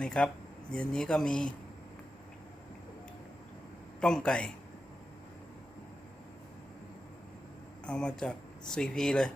นี่ครับเย็นนี้ก็มี ต้มไก่ เอามาจาก CP เลย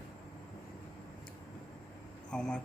เอามา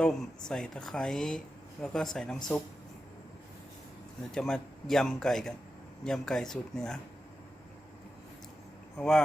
ต้มใส่ตะไคร้แล้วก็ใส่น้ำซุปเดี๋ยวจะมายำไก่กันยำไก่สูตรเหนือ เพราะว่า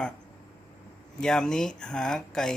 ยามนี้หาไก่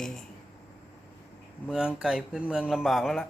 เมืองไก่พื้นเมืองลำบากแล้วล่ะ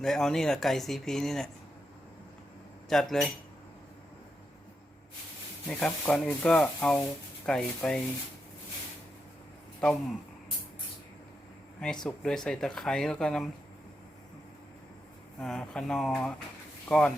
เลยเอานี่แหละไก่ CP นี่แหละจัดเลย นี่ครับ ก่อนอื่นก็เอาไก่ไป ต้ม ให้สุกโดยใส่ตะไคร้แล้วก็น้ำอ่าขนอก้อน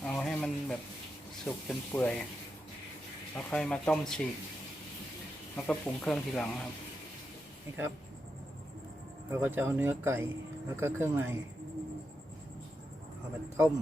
เอาให้มันแบบสุกจนเปื่อย แล้วค่อยมาต้มฉีก แล้วก็ปรุงเครื่องทีหลังครับ นี่ครับ เราก็จะเอาเนื้อไก่แล้วก็เครื่องในเอาไปต้ม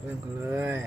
เริ่มกันเลย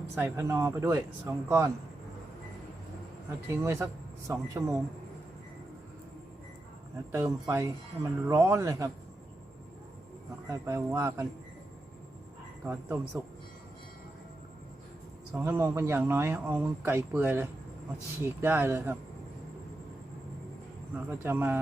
ครับ ใส่พนอไปด้วยสองก้อนแล้วทิ้งไว้สักสองชั่วโมง แล้วเติมไฟให้มันร้อนเลยครับแล้วค่อยไปว่ากัน ตอนต้มสุกสองชั่วโมงเป็นอย่างน้อย เอาไก่เปื่อยเลยเอาฉีกได้เลยครับ เราก็จะมา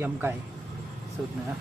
ยำไก่สุดนือ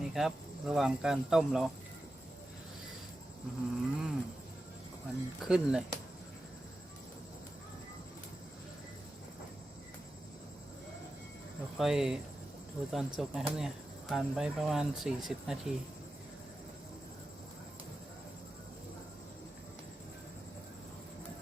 นี่ครับ ระหว่างการต้มเรา อืมควันขึ้นเลย แล้วค่อยดูตอนสุกนะครับเนี่ย ผ่านไปประมาณ 40 นาที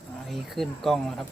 ไอขึ้นกล้องแล้วครับ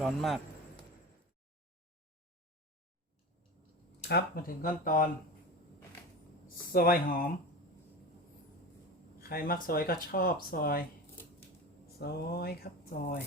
ร้อนมาก ครับมาถึงขั้นตอน ซอยหอม รมักซอยก็ชอบซอย ซอยครับซอย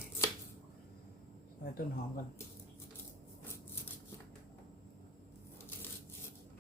ซอยต้นหอมกัน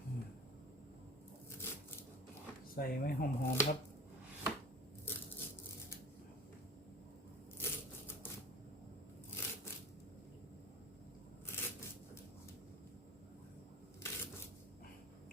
อืมใส่ไว้หอมๆครับ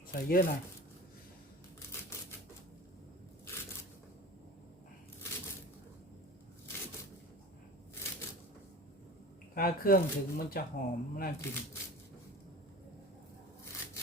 ใส่เยอะหน่อย ถ้าเครื่องถึงมันจะหอมน่ากิน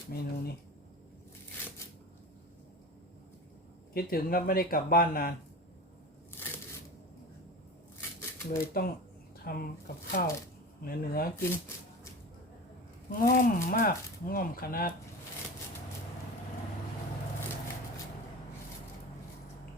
เมนูนี้ คิดถึงครับไม่ได้กลับบ้านนาน เลยต้องทำกับข้าวเหนือๆกิน ง่อมมาก ง่อมขนาด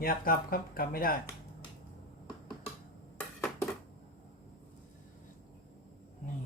อยากกลับครับกลับไม่ได้ นี่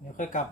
เดี๋ยว ค่อยกลับ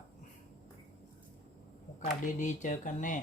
โอกาสดีๆ เจอกันแน่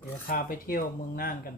เดี๋ยวพาไปเที่ยวเมืองน่านกัน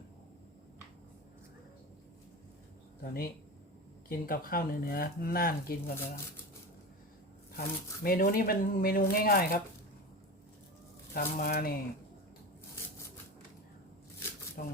ตอนนี้กินกับข้าวเหนือๆน่านกินก่อนนะทำเมนูนี้เป็นเมนูง่ายๆครับทำมานี่ ต้อง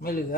ไม่เหลือ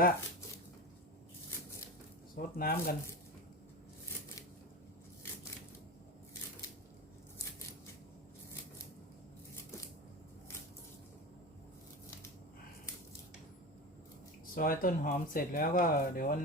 ซดน้ำกัน ซอยต้นหอมเสร็จแล้วก็เดี๋ยวมัน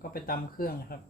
ก็ไปตำเครื่องนะครับ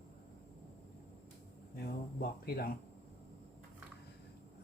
เดี๋ยวบอกทีหลัง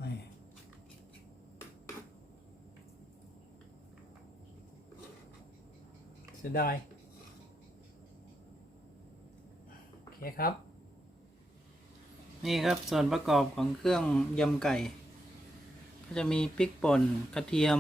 นี่เสียดายโอเคครับ นี่ครับส่วนประกอบของเครื่องยำไก่ ก็จะมีพริกป่นกระเทียม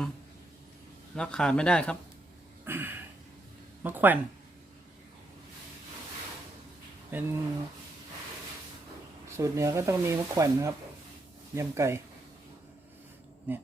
แล้วขาดไม่ได้ครับ มะแขวนเป็นสูตรเหนือก็ต้องมีมะแขวนนะครับยำไก่ เนี่ย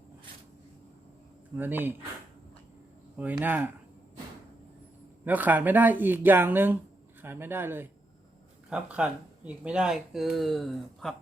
แล้วนี่โรยหน้า แล้วขาดไม่ได้อีกอย่างหนึ่งขาดไม่ได้เลย ครับขาดอีกไม่ได้คือผัก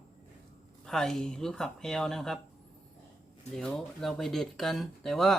ไผ่หรือผักแพรวนะครับ เดี๋ยวเราไปเด็ดกันแต่ว่า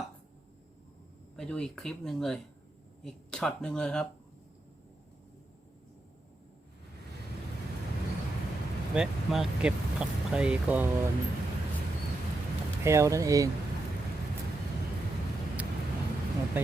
ไปดูอีกคลิปหนึ่งเลย อีกช็อตหนึ่งเลยครับ แวะมาเก็บผักไผ่ก่อนแพลวนั่นเองเอาไป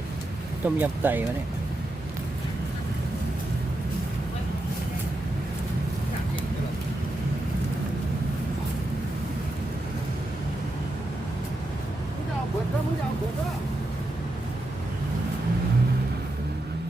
ต้มยำไก่วะเนี่ย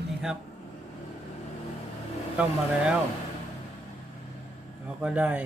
นี่ครับ ต้มมาแล้ว เราก็ ได้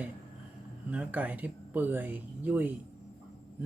เนื้อไก่ที่เปื่อยยุ่ย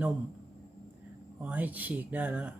นุ่ม พอให้ฉีกได้แล้ว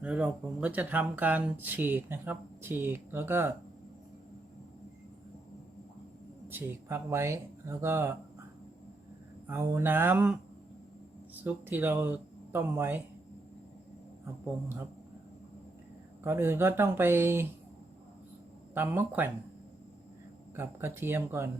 แล้วเราผมก็จะทำการฉีกนะครับ ฉีกแล้วก็ ฉีกพักไว้แล้วก็ เอาน้ำซุปที่เราต้มไว้เอาปรุงครับ ก่อนอื่นก็ต้องไปตำมะแขวนกับกระเทียมก่อน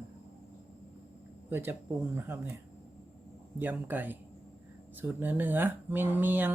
เพื่อจะปรุงนะครับเนี่ยยำไก่ สูตรเนื้อเนื้อเมียงเมียง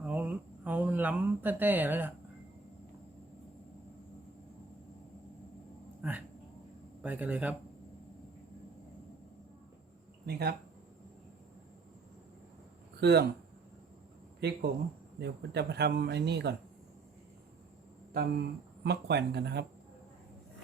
เอาเอาล้ำแต่แต่แล้วล่ะอะไปกันเลยครับ นี่ครับ เครื่องพริกผงเดี๋ยวจะมาทำไอ้นี่ก่อนตำมะแขวนกันนะครับ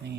นี่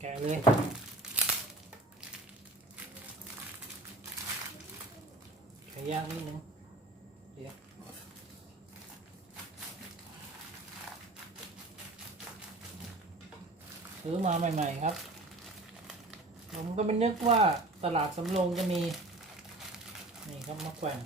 แกะเลยแกะยากนิดนึงเดี๋ยวซื้อมาใหม่ ๆ ครับ ผมก็ไม่นึกว่าตลาดสำโรงจะมี นี่ครับมะแขวน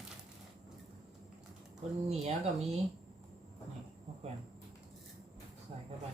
คนเหนียก็มี นี่มะแขวนใส่เข้าไป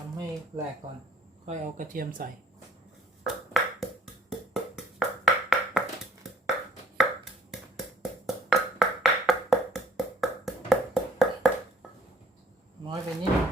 ทำให้แหลกก่อน ค่อยเอากระเทียมใส่ น้อยไปนิดนึง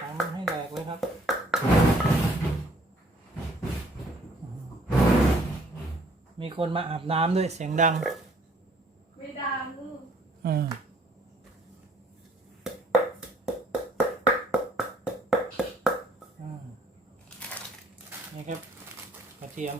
ทำให้แหลกเลยครับ มีคนมาอาบน้ำด้วยเสียงดัง ไม่ดังอืมอืมนี่ครับ กระเทียม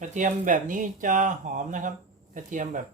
กระเทียมแบบนี้จะหอมนะครับ กระเทียมแบบ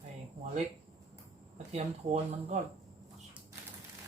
ไอหัวเล็ก กระเทียมโทนมันก็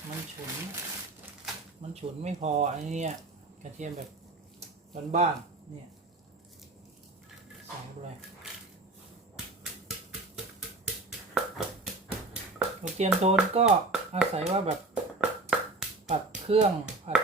มันฉุน มันฉุนไม่พออันนี้เนี่ยกระเทียมแบบบ้านๆเนี่ย ใส่เข้าไปเลยกระเทียมโทนก็อาศัยว่าแบบผัดเครื่องผัด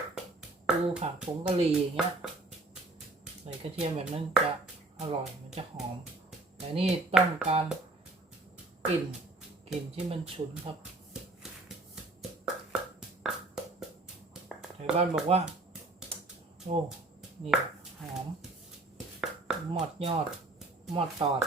ปูผัดผงกะหรี่อย่างเงี้ยใส่กระเทียมแบบนั้นจะอร่อยมันจะหอม แต่นี่ต้องการกลิ่นกลิ่นที่มันฉุนครับไทยบ้านบอกว่า โอ้ นี่หละหอม หมดยอด หมอดตอด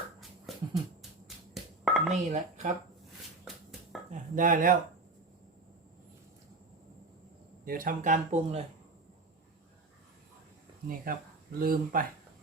นี่แหละครับ ได้แล้ว เดี๋ยวทำการปรุงเลย นี่ครับ ลืมไป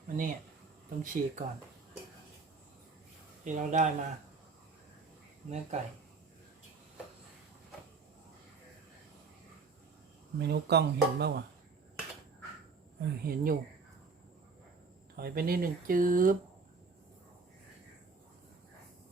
วันนี้ต้องฉีกก่อน ที่เราได้มา เนื้อไก่ไม่รู้กล้องเห็นบ้างวะเออเห็นอยู่ ถอยไปนิดหนึ่งจืบ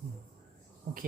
อืม โอเค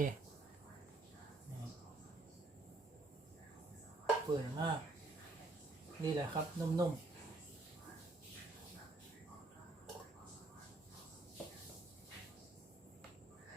เปื่อยมาก นี่แหละครับ นุ่มๆ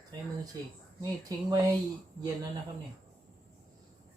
ใช้มือฉีก นี่ทิ้งไว้ให้เย็นแล้วนะครับเนี่ย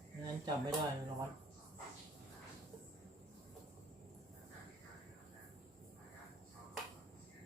ไม่งั้นจับไม่ได้ร้อน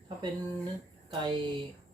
ถ้าเป็นไก่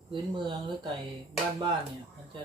พื้นเมืองหรือไก่บ้านๆเนี่ย มันจะ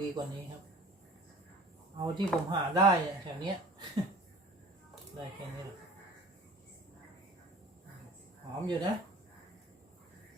ดีกว่านี้ครับ เอาที่ผมหาได้เนี่ยแถวเนี้ย ได้แค่นี้แหละหอมอยู่นะ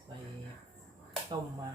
ใส่ต้มมา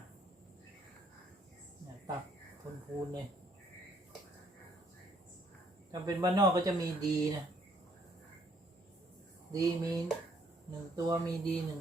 เนี่ยตับพูนๆเลยถ้าเป็นบ้านนอกก็จะมีดีนะ ดีมีหนึ่งตัวมีดีหนึ่ง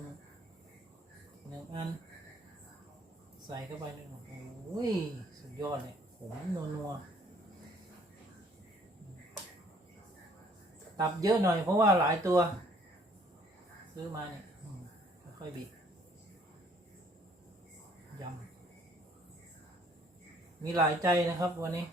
หนึ่งอัน ใส่เข้าไปเลยโอ้ยสุดยอดเลยผมนัวนัวๆตับเยอะหน่อยเพราะว่าหลายตัว ซื้อมาเนี่ยค่อยบีบยำมีหลายใจนะครับวันนี้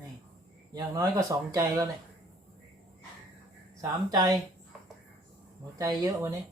นี่อย่างน้อยก็สองใจแล้วเนี่ยสามใจ หัวใจเยอะวันนี้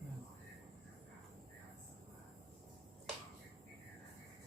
อืม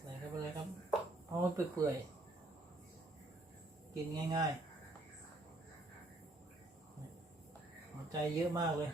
ใส่เข้าไปเลยครับ เปื่อยๆ กินง่ายๆ หัวใจเยอะมากเลย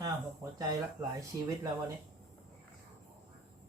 ห้าหกหัวใจละหลายชีวิตแล้ววันนี้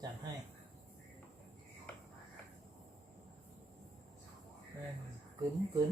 จัดให้กึนกึน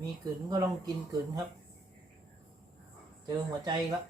มีกึนก็ลองกินกึนครับ เจอหัวใจอีกละ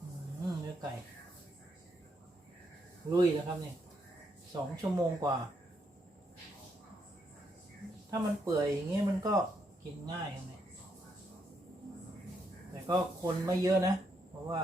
อืมเนื้อ ไก่ลุยนะครับเนี่ยสองชั่วโมงกว่า ถ้ามันเปื่อยอย่างเงี้ยมันก็กินง่ายครับเนี่ยแต่ก็คนไม่เยอะนะ เพราะว่า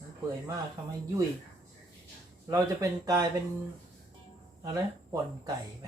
มันเปื่อยมากทำให้ยุ่ย เราจะเป็นกลายเป็นอะไรป่นไก่ไป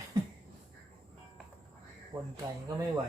ป่นไก่ก็ไม่ไหว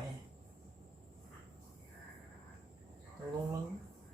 ตกลงมัน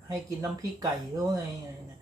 ให้กินน้ำพริกไก่หรือว่าไงเนี่ย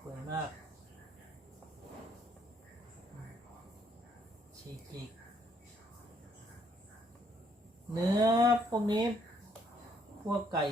เปื่อยมากฉีกฉีกเนื้อพวกนี้ พวกไก่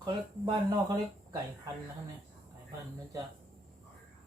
เขาเรียกบ้านนอกเขาเรียกไก่พันนะครับเนี่ยไก่พันมันจะ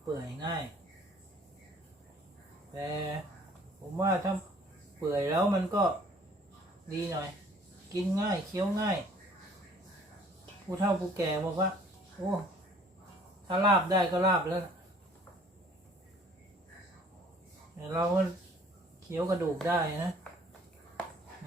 เปื่อยง่าย แต่ผมว่าถ้าเปื่อยแล้วมันก็ดีหน่อย กินง่ายเคี้ยวง่าย ผู้เฒ่าผู้แก่บอกว่า โอ้ถ้าลาบได้ก็ลาบแล้วแต่เราก็เคี้ยวกระดูกได้นะ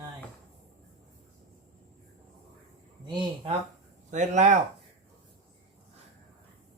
ง่ายนี่ครับ เสร็จแล้ว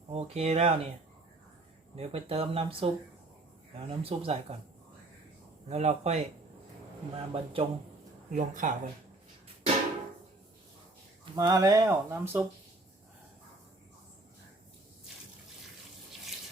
โอเคแล้วเนี่ย เดี๋ยวไปเติมน้ำซุปเดี๋ยวน้ำซุปใส่ก่อน แล้วเราค่อยมาบรรจงลงข่าวไป มาแล้วน้ำซุป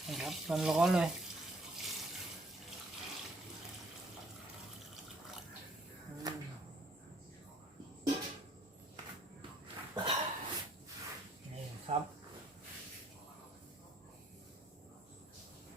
นะครับมันร้อนเลยนี่ครับ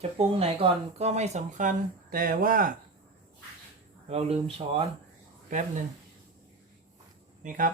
จะปรุงไหนก่อนก็ไม่สำคัญ แต่ว่า เราลืมช้อนแป๊บหนึ่งนี่ครับ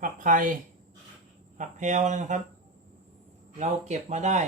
ผักไผ่ผักแพรวนะครับ เราเก็บมาได้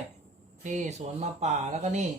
ที่สวนมะป่าแล้วก็นี่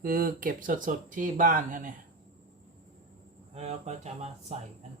คือเก็บสดๆที่บ้านกันเนี่ยแล้วเราก็จะมาใส่กัน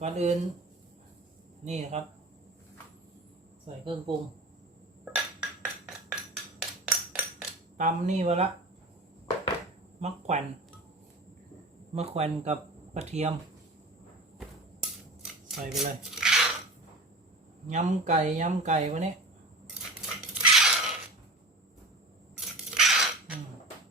ก่อนอื่น นี่นะครับ ใส่เครื่องปรุงตำนี่ไว้ละมะแขวนมะแขวนกับกระเทียม ใส่ไปเลยยำไก่ยำไก่วันนี้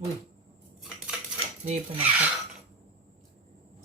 อุ้ยรีบไปหน่อยครับ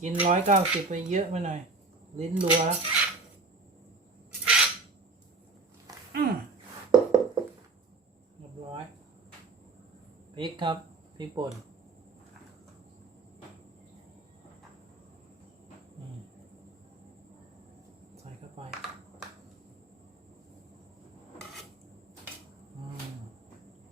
กินร้อยเก้าสิบไปเยอะไปหน่อย ลิ้นรัวแล้วอืมเรียบร้อยพริกครับพริกป่นอืมใส่เข้าไปอืม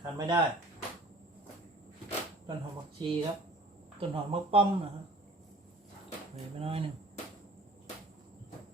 ขาด ได้ ต้นหอมผักชีครับ ต้นหอมมะป้อมนะครับใส่ไปน้อยหนึ่ง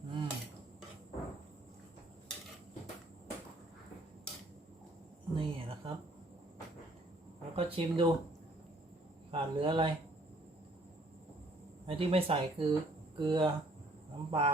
อืมนี่นะครับ แล้วก็ชิมดู ขาดเหลืออะไรไอ้ที่ไม่ใส่คือเกลือน้ำปลา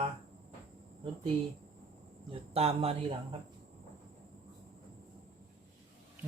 รสดีเดี๋ยวตามมาทีหลังครับ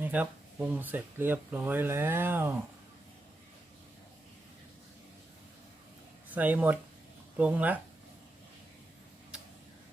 นี่ครับ ปรุงเสร็จเรียบร้อยแล้ว ใส่หมดปรุงละ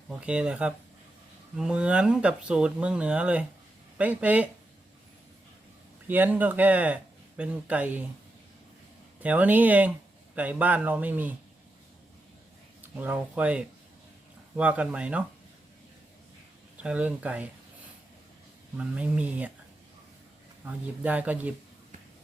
โอเคเลยครับ เหมือนกับสูตรเมืองเหนือเลย เป๊ะๆเพี้ยนก็แค่เป็นไก่ แถวนี้เอง ไก่บ้านเราไม่มี เราค่อยว่ากันใหม่เนาะถ้าเรื่องไก่ มันไม่มีอะ เอาหยิบได้ก็หยิบ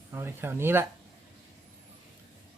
เอาแถวนี้แหละ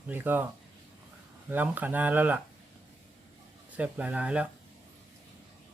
นี่ก็ล้ำขนาดแล้วล่ะเซฟหลาย ๆ แล้ว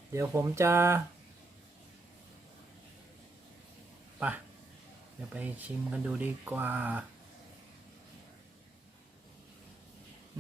เดี๋ยวผมจะไปเดี๋ยวไปชิมกันดูดีกว่า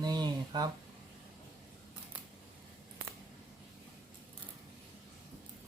นี่ครับ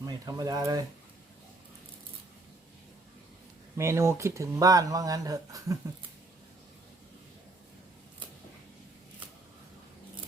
ไม่ธรรมดาเลย เมนูคิดถึงบ้านว่างั้นเถอะ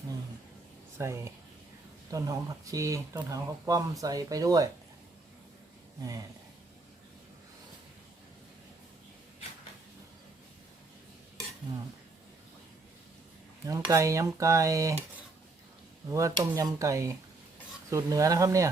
นี่ใส่ต้นหอมผักชี ต้นหอมข้าวป้อมใส่ไปด้วยนี่ยำไก่ยำไก่หรือว่าต้มยำไก่สูตรเหนือนะครับเนี่ย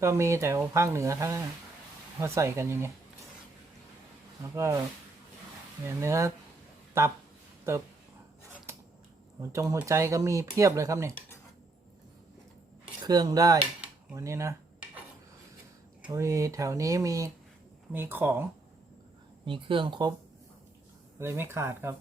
ก็มีแต่ภาคเหนือทั้งนั้น เขาใส่กันอย่างเงี้แล้วก็เนี่ยเนื้อตับเติบหัวจงหัวใจก็มีเพียบเลยครับเนี่ย เครื่องได้ วันนี้นะโอ้ยแถวนี้มี มีของ มีเครื่องครบ เลยไม่ขาดครับ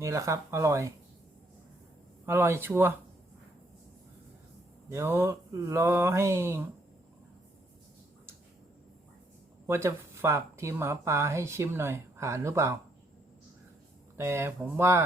นี่แหละครับ อร่อย อร่อยชัว เดี๋ยวรอให้ ว่าจะฝากทีมหมาป่าให้ชิมหน่อย ผ่านหรือเปล่า แต่ผมว่า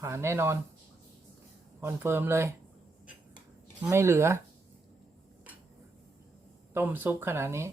ผ่านแน่นอน คอนเฟิร์มเลย ไม่เหลือ ต้มซุปขนาดนี้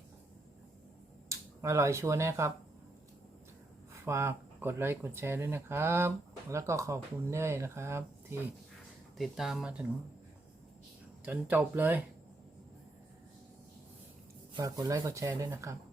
อร่อยชัวร์แน่ครับ ฝากกดไลค์กดแชร์ด้วยนะครับ แล้วก็ขอบคุณด้วยนะครับ ที่ติดตามมาถึง จนจบเลย ฝากกดไลค์กดแชร์ด้วยนะครับ